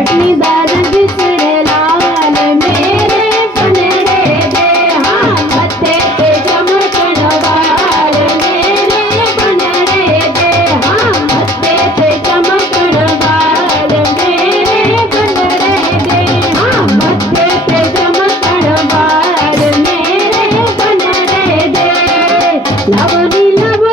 Let me buy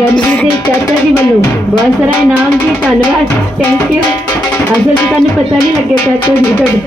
तनवी दे चाचा जी वालों बहुत सारा इनाम जी धन्यवाद थैंक यू असल जी तुम पता नहीं लगे चाचा जी थोड़े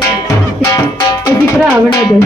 अभी भरा बना दो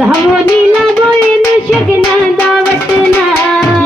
लावो नी लावो इन शगना दा वटना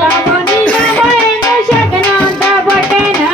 लावो नी लावो इन शगना दा वटना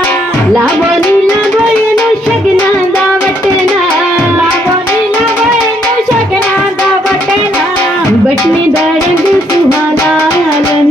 लावो नी लावो इन शगना दा वटना लावो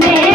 नी.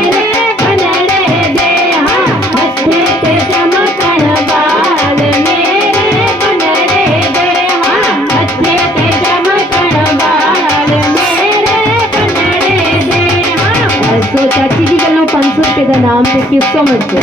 ਸੋ ਚਾਚੀ ਜੀ ਵੱਲੋਂ 500 ਰੁਪਏ ਦਾ ਨਾਮ ਤੇ ਕਿ ਸੋ ਮਚ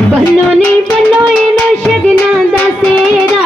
ਬੰਨੋ ਨਹੀਂ ਬੰਨੋ ਇਹ ਨਸ਼ੇ ਦਿਨਾਂ ਦਾ ਸੇਰਾ।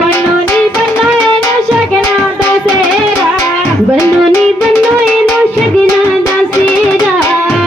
ਬੰਨੋ ਨਹੀਂ ਬੰਨੋ ਇਹ ਨਸ਼ੇ ਦਿਨਾਂ ਦਾ ਸੇਰਾ। ਬੰਨੋ ਨਹੀਂ ਬੰਨੋ ਇਹ ਨਸ਼ੇ ਦਿਨਾਂ ਦਾ ਸੇਰਾ।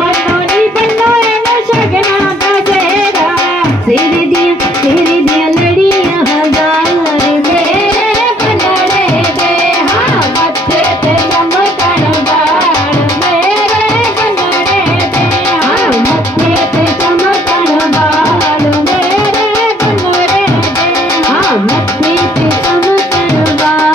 ਬੰਨੋ ਨਹੀਂ ਬੰਨੋ ਇਹ ਨਸ਼ੇ ਦਿਨਾਂ ਦਾ ਸੇਰਾ। ਸੇਰੇ ਦੀਆਂ, ਸੇਰੇ